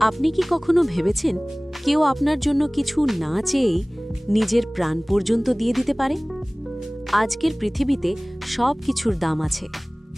আপনি কি কখনো ভেবেছেন কেউ আপনার জন্য কিছু না চেয়েই নিজের প্রাণ পর্যন্ত দিয়ে দিতে পারে? আজকের পৃথিবীতে সব কিছুর দাম আছে।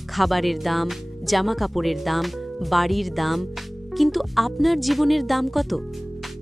খাবারের দাম জামা কাপড়ের দাম, বাড়ির দাম। কিন্তু আপনার জীবনের দাম কত?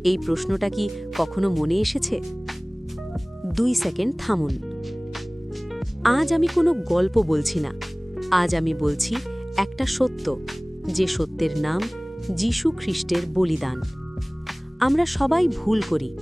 এই প্রশ্নটা কি কখনো মনে এসেছে? দুই সেকেন্ড থামুন। আজ আমি কোনো গল্প বলছি না। আজ আমি বলছি একটা সত্য, যে সত্যের নাম যীশু খ্রিস্টের বলিদান। আমরা সবাই ভুল করি,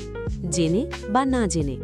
জেনে বা না জেনে।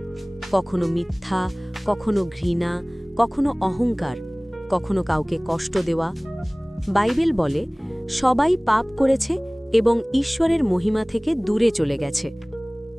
কখনো মিথ্যা, কখনো ঘৃণা, কখনো অহংকার, কখনো কাউকে কষ্ট দেওয়া। বাইবেল বলে, সবাই পাপ করেছে এবং ঈশ্বরের মহিমা থেকে দূরে চলে গেছে।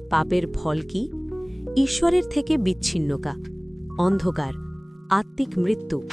পাপের ফল কি? ঈশ্বরের থেকে বিচ্ছিন্নকা, অন্ধকার, আত্মিক মৃত্যু।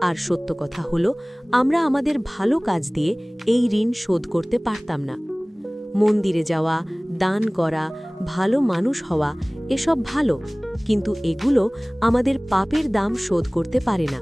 আর সত্য কথা হল, আমরা আমাদের ভালো কাজ দিয়ে এই ঋণ শোধ করতে পারতাম না। মন্দিরে যাওয়া, দান করা, ভালো মানুষ হওয়া, এসব ভালো, কিন্তু এগুলো আমাদের পাপের দাম শোধ করতে পারে না।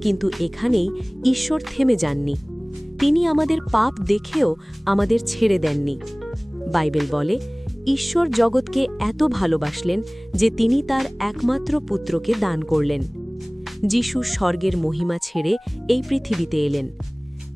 কিন্তু এখানেই ঈশ্বর থেমে যাননি। তিনি আমাদের পাপ দেখেও আমাদের ছেড়ে দেননি। বাইবেল বলে, ঈশ্বর জগৎকে এত ভালোবাসলেন যে তিনি তার একমাত্র পুত্রকে দান করলেন। যিশু স্বর্গের মহিমা ছেড়ে এই পৃথিবীতে এলেন।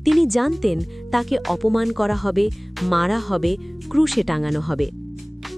তিনি জানতেন তাকে অপমান করা হবে, মারা হবে, ক্রুশে টাঙানো হবে।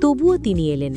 তবুও তিনি এলেন,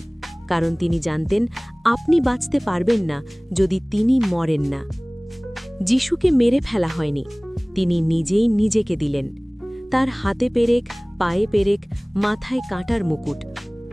কারণ তিনি জানতেন আপনি বাঁচতে পারবেন না যদি তিনি মরেন না। যিশুকে মেরে ফেলা হয়নি, তিনি নিজেই নিজেকে দিলেন। তার হাতে পেরেক, পায়ে পেরেক, মাথায় কাঁটার মুকুট।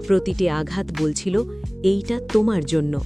প্রতিটি আঘাত বলছিল, এইটা তোমার জন্য।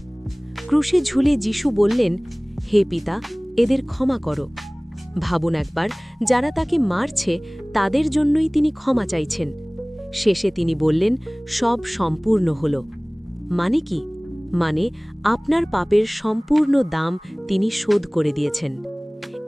ক্রুশে ঝুলে যিশু বললেন হে পিতা, এদের ক্ষমা করো। ভাবুন একবার, যারা তাকে মারছে, তাদের জন্যই তিনি ক্ষমা চাইছেন। শেষে তিনি বললেন, সব সম্পূর্ণ হল। মানে কি? মানে আপনার পাপের সম্পূর্ণ দাম তিনি শোধ করে দিয়েছেন।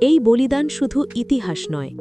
এই বলিদান শুধু ইতিহাস নয়,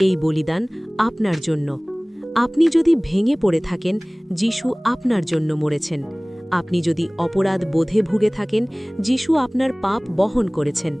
এই বলিদান আপনার জন্য। আপনি যদি ভেঙে পড়ে থাকেন, যিশু আপনার জন্য মরেছেন। আপনি যদি অপরাধ বোধে ভুগে থাকেন, যিশু আপনার পাপ বহন করেছেন।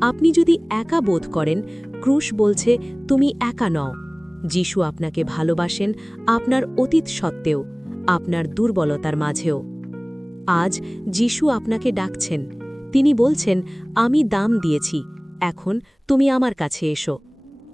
আপনি যদি একা বোধ করেন, ক্রুশ বলছে, তুমি একা নও। যিশু আপনাকে ভালোবাসেন, আপনার অতীত সত্ত্বেও, আপনার দুর্বলতার মাঝেও। আজ যিশু আপনাকে ডাকছেন। তিনি বলছেন, আমি দাম দিয়েছি, এখন তুমি আমার কাছে এসো।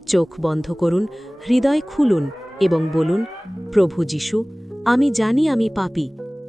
চোখ বন্ধ করুন, হৃদয় খুলুন এবং বলুন, প্রভু যিশু, আমি জানি আমি পাপী।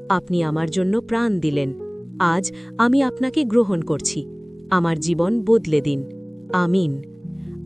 আপনি আমার জন্য প্রাণ দিলেন। আজ আমি আপনাকে গ্রহণ করছি। আমার জীবন বদলে দিন। আমিন।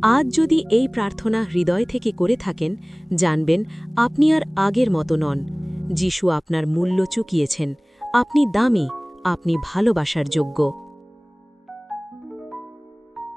আজ যদি এই প্রার্থনা হৃদয় থেকে করে থাকেন, জানবেন আপনি আর আগের মতো নন। যিশু আপনার মূল্য চুকিয়েছেন। আপনি দামি, আপনি ভালোবাসার যোগ্য।